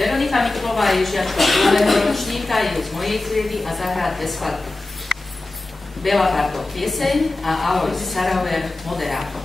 Veronika Miklová je žiačka druhého ročníka, je z mojej triedy a zahrá dve skladby. Bela Bartok pieseň a Alois Sarauer moderátor.